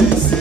Boys.